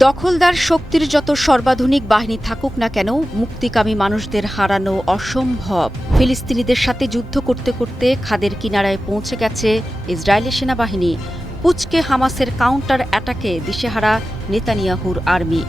দখলদার শক্তির যত সর্বাধুনিক বাহিনী থাকুক না কেন, মুক্তিকামী মানুষদের হারানো অসম্ভব। ফিলিস্তিনিদের সাথে যুদ্ধ করতে করতে খাদের কিনারায় পৌঁছে গেছে ইসরায়েলি সেনাবাহিনী। পুচকে হামাসের কাউন্টার অ্যাটাকে দিশেহারা নেতানিয়াহুর আর্মি।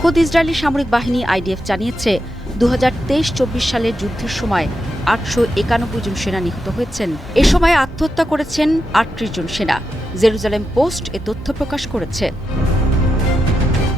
খোদ ইসরায়েলি সামরিক বাহিনী আইডিএফ জানিয়েছে দু হাজার তেইশ চব্বিশ সালের যুদ্ধের সময় আটশো একানব্বই জন সেনা নিহত হয়েছেন। এ সময় আত্মহত্যা করেছেন আটত্রিশ জন সেনা। জেরুজালেম পোস্ট এ তথ্য প্রকাশ করেছে।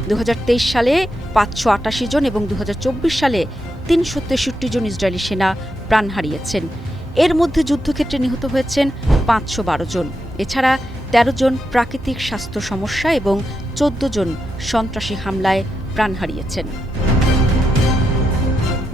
দু হাজার তেইশ সালে পাঁচশো আটাশি জন এবং দু হাজার চব্বিশ সালে তিনশো তেষট্টি জন ইসরায়েলি সেনা প্রাণ হারিয়েছেন। এর মধ্যে যুদ্ধক্ষেত্রে নিহত হয়েছেন পাঁচশো বারো জন। এছাড়া তেরো জন প্রাকৃতিক স্বাস্থ্য সমস্যা এবং চোদ্দ জন সন্ত্রাসী হামলায় প্রাণ হারিয়েছেন।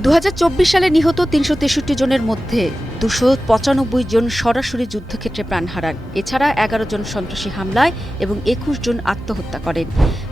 দু হাজার চব্বিশ সালে নিহত তিনশো তেষট্টি জনের মধ্যে দুশো পঁচানব্বই জন সরাসরি যুদ্ধক্ষেত্রে প্রাণ হারান। এছাড়া এগারো জন সন্ত্রাসী হামলায় এবং একুশ জন আত্মহত্যা করেন।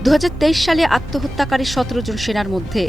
দু হাজার তেইশ সালে আত্মহত্যাকারী সতেরো জন সেনার মধ্যে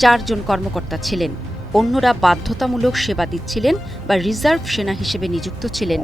চারজন কর্মকর্তা ছিলেন। অন্যরা বাধ্যতামূলক সেবা দিচ্ছিলেন বা রিজার্ভ সেনা হিসেবে নিযুক্ত ছিলেন।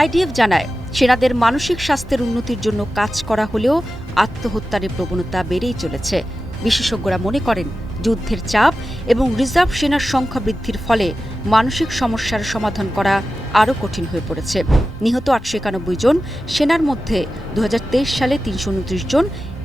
আইডিএফ জানায়, সেনাদের মানসিক স্বাস্থ্যের উন্নতির জন্য কাজ করা হলেও আত্মহত্যার প্রবণতা বেড়েই চলেছে। বিশেষজ্ঞরা মনে করেন যুদ্ধের চাপ এবং রিজার্ভ সেনার সংখ্যা বৃদ্ধির ফলে মানসিক সমস্যার সমাধান করা আরও কঠিন হয়ে পড়েছে। নিহত আটশো একানব্বই জন, সেনার মধ্যে দু হাজার তেইশ সালে তিনশো উনত্রিশ জন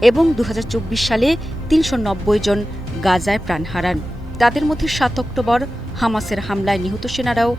এবং দু হাজার চব্বিশ সালে তিনশো নব্বই জন গাজায় প্রাণ হারান। তাদের মধ্যে সাত অক্টোবর হামাসের হামলায় নিহত সেনারাও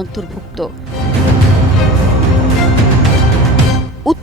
অন্তর্ভুক্ত।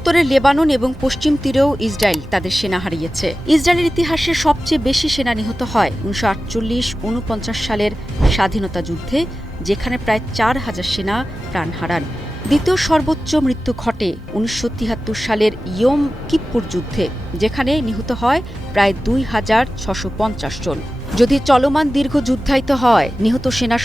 উত্তরে লেবানন এবং পশ্চিম তীরেও ইসরায়েল তাদের সেনা হারিয়েছে। ইসরায়েলের ইতিহাসে সবচেয়ে বেশি সেনা নিহত হয় উনিশশো আটচল্লিশ উনপঞ্চাশ সালের স্বাধীনতা যুদ্ধে, যেখানে প্রায় চার হাজার সেনা প্রাণ হারান। দ্বিতীয় সর্বোচ্চ মৃত্যু ঘটে উনিশশো তিয়াত্তর সালের ইয়ম কিপ্পুর যুদ্ধে, যেখানে নিহত হয় প্রায় দুই হাজার ছশো পঞ্চাশ জন। যদি চলমান দীর্ঘ যুদ্ধায়িত হয়, নিহত সেনার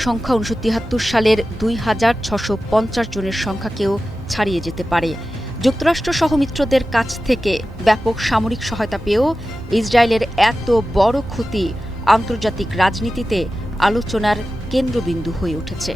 সংখ্যা উনিশশো তিয়াত্তর সালের দুই হাজার ছশো পঞ্চাশ জনের সংখ্যাকেও ছাড়িয়ে যেতে পারে। যুক্তরাষ্ট্র মিত্রদের কাছ থেকে ব্যাপক সামরিক সহায়তা পেয়েও ইসরায়েলের এত বড় ক্ষতি আন্তর্জাতিক রাজনীতিতে আলোচনার কেন্দ্রবিন্দু হয়ে উঠেছে।